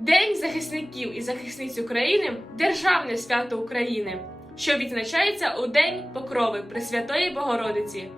День захисників і захисниць України державне свято України, що відзначається у День Покрови Пресвятої Богородиці.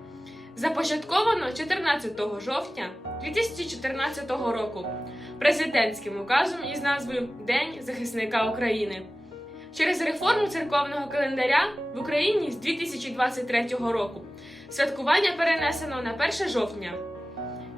Започатковано 14 жовтня 2014 року президентським указом із назвою День захисника України. Через реформу церковного календаря в Україні з 2023 року святкування перенесено на 1 жовтня.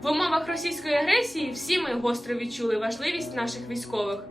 В умовах російської агресії всі ми гостро відчули важливість наших військових.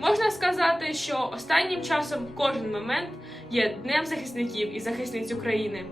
Можна сказати, що останнім часом кожен момент є днем захисників і захисниць України.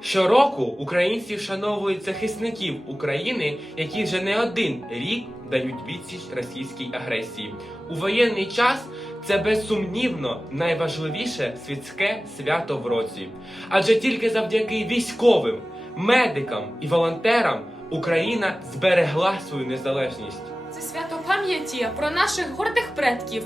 Щороку українці вшановують захисників України, які вже не один рік дають відсіч російській агресії. У воєнний час це безсумнівно найважливіше світське свято в році. Адже тільки завдяки військовим, медикам і волонтерам Україна зберегла свою незалежність. Це свято пам'яті про наших гордих предків,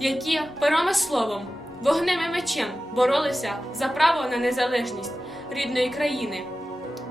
які пером і словом, вогнем і мечем боролися за право на незалежність рідної країни.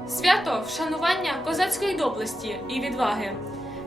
Свято вшанування козацької доблесті і відваги.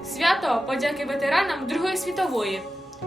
Свято подяки ветеранам Другої світової,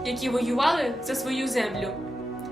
які воювали за свою землю.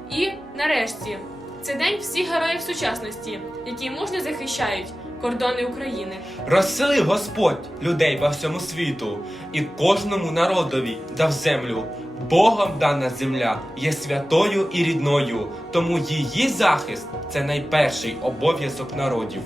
І нарешті це день всіх героїв сучасності, які мужньо захищають кордони України. Розселив Господь людей по всьому світу, і кожному народові дав землю. Богом дана земля є святою і рідною, тому її захист це найперший обов'язок народів.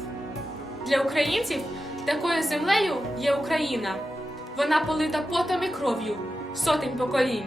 Для українців такою землею є Україна. Вона полита потом і кров'ю сотень поколінь,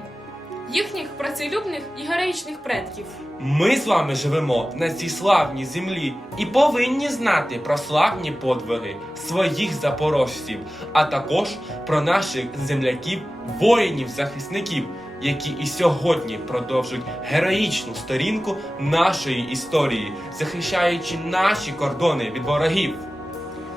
їхніх працелюбних і героїчних предків. Ми з вами живемо на цій славній землі і повинні знати про славні подвиги своїх запорожців, а також про наших земляків, воїнів-захисників, які і сьогодні продовжують героїчну сторінку нашої історії, захищаючи наші кордони від ворогів.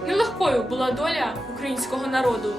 Нелегкою була доля українського народу.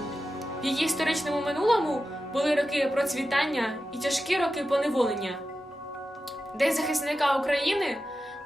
В її історичному минулому були роки процвітання і тяжкі роки поневолення. День захисника України,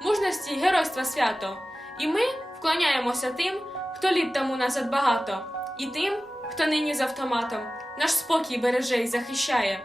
мужності й геройства свято. І ми вклоняємося тим, хто літ тому назад багато, і тим, хто нині з автоматом наш спокій береже і захищає.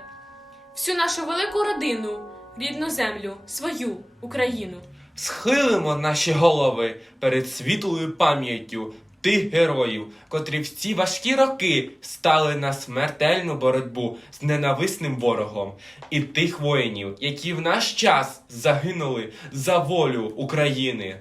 Всю нашу велику родину, рідну землю, свою Україну. Схилимо наші голови перед світлою пам'яттю тих героїв, котрі в ці важкі роки стали на смертельну боротьбу з ненависним ворогом, і тих воїнів, які в наш час загинули за волю України.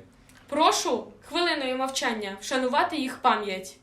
Прошу хвилиною мовчання вшанувати їх пам'ять.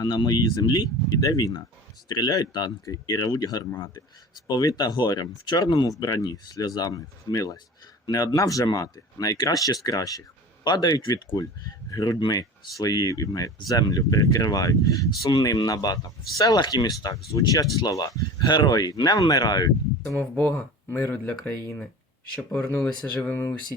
А на моїй землі іде війна. Стріляють танки і ревуть гармати. Сповита горем, в чорному вбранні, сльозами, вмилась. Не одна вже мати, найкраще з кращих. Падають від куль, грудьми своїми землю прикривають, сумним набатом. В селах і містах звучать слова. Герої не вмирають. Тому в Бога миру для країни, що повернулися живими усі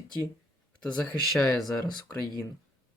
ті, хто захищає зараз Україну,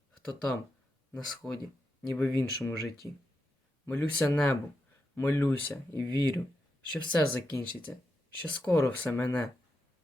хто там, на сході, ніби в іншому житті. Молюся небу, молюся і вірю, що все закінчиться, що скоро все мене.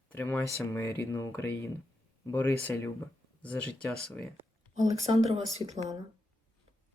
Тримайся, моя рідна Україна, борися, Люба, за життя своє. Олександрова Світлана.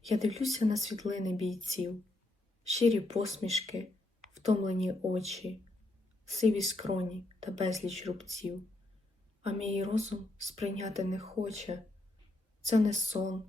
Я дивлюся на світлини бійців, щирі посмішки, втомлені очі, сиві скроні та безліч рубців. А мій розум сприйняти не хоче. Це не сон,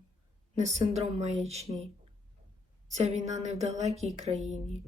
не синдром маячні. Ця війна не в далекій країні,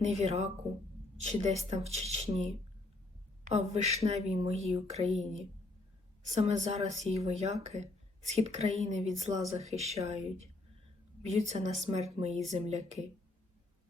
не в Іраку, чи десь там в Чечні, а в вишневій моїй Україні. Саме зараз її вояки схід країни від зла захищають, б'ються на смерть мої земляки,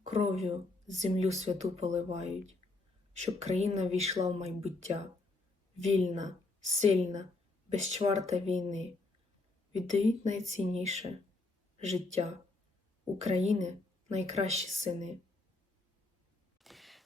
кров'ю землю святу поливають, щоб країна війшла в майбуття, вільна, сильна, без чварта війни, віддають найцінніше життя України найкращі сини.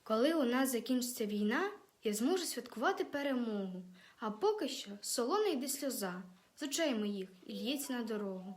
Коли у нас закінчиться війна, я зможу святкувати перемогу. А поки що солона йде сльоза з очей моїх і лється на дорогу.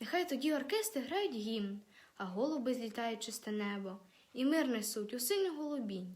Нехай тоді оркестри грають гімн, а голуби злітають чисте небо, і мир несуть у синю голубінь.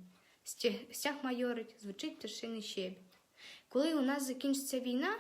Стяг, майорить, звучить пташиний щебіт. Коли у нас закінчиться війна,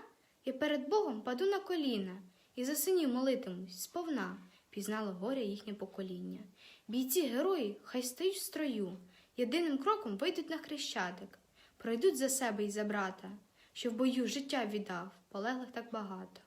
я перед Богом паду на коліна і за синів молитимусь сповна, пізнало горя їхнє покоління. Бійці герої хай стоять в строю, єдиним кроком вийдуть на хрещатик, пройдуть за себе і за брата, що в бою життя віддав, полеглих так багато.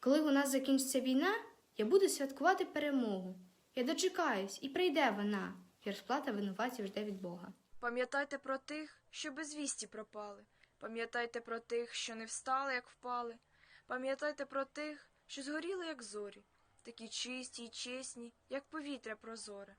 Коли у нас закінчиться війна, я буду святкувати перемогу. Я дочекаюсь, і прийде вона, і розплата винуватців жде від Бога. Пам'ятайте про тих, що без вісті пропали. Пам'ятайте про тих, що не встали, як впали. Пам'ятайте про тих, що згоріли, як зорі, такі чисті й чесні, як повітря прозоре.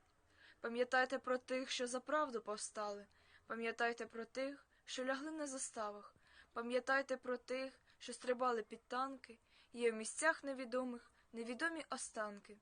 Пам'ятайте про тих, що за правду повстали. Пам'ятайте про тих, що лягли на заставах. Пам'ятайте про тих, що стрибали під танки. Є в місцях невідомих невідомі останки.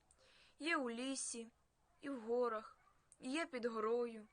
Є у лісі, і в горах, і є під горою.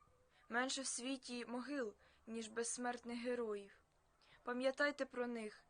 Менше в світі могил, ніж безсмертних героїв. Пам'ятайте про них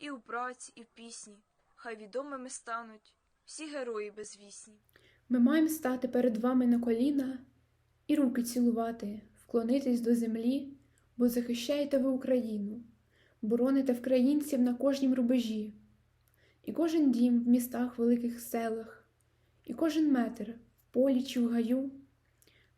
і у праці, і в пісні. Хай відомими стануть всі герої безвісні. Ми маємо стати перед вами на коліна і руки цілувати, вклонитись до землі, бо захищаєте ви Україну, бороните вкраїнців на кожнім рубежі, і кожен дім в містах, великих селах, і кожен метр в полі чи в гаю,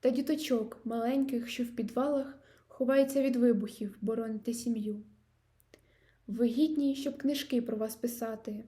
та діточок маленьких, що в підвалах ховаються від вибухів, бороните сім'ю. Ви гідні, щоб книжки про вас писати,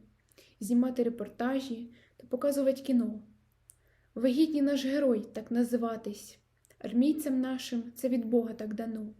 знімати репортажі та показувати кіно. Ви гідні наш герой так називатись, армійцям нашим це від Бога так дано.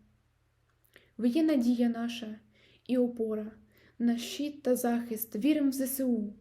Ви є надія наша і опора, наш щит та захист, вірим в ЗСУ.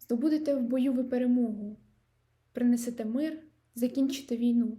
Здобудете в бою ви перемогу, принесете мир, закінчите війну.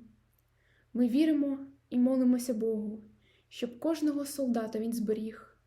Ми віримо і молимося Богу, щоб кожного солдата він зберіг,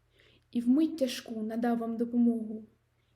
і вмить тяжку надав вам допомогу,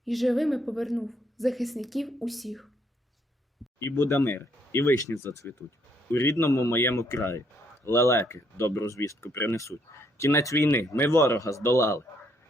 і живими повернув захисників усіх. І буде мир, і вишні зацвітуть. У рідному моєму краї. Лелеки добру звістку принесуть. Кінець війни, ми ворога здолали.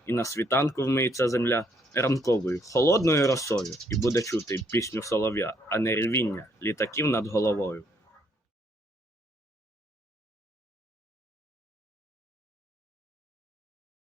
І на світанку вмиється земля ранковою, холодною росою, і буде чути пісню солов'я, а не ревіння літаків над головою.